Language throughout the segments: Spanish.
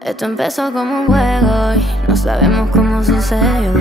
Esto empezó como un juego y no sabemos cómo sucedió.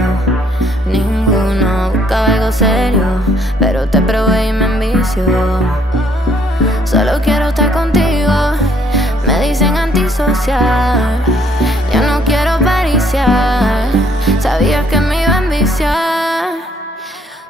Ninguno buscaba algo serio, pero te probé y me envició. Solo quiero estar contigo, me dicen antisocial. Yo no quiero pariciar, sabías que me iba a enviciar.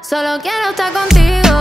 Solo quiero estar contigo,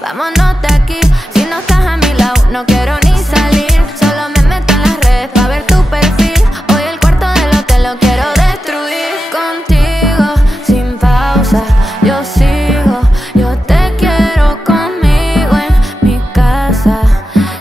Vámonos de aquí, si no estás a mi lado, no quiero ni salir. Solo me meto en las redes para ver tu perfil. Hoy el cuarto del hotel lo quiero destruir. Contigo, sin pausa, yo sigo. Yo te quiero conmigo en mi casa,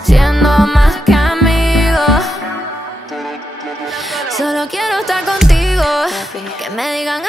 siendo más que amigos. Solo quiero estar contigo, que me digan